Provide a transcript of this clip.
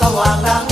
สว่างดัง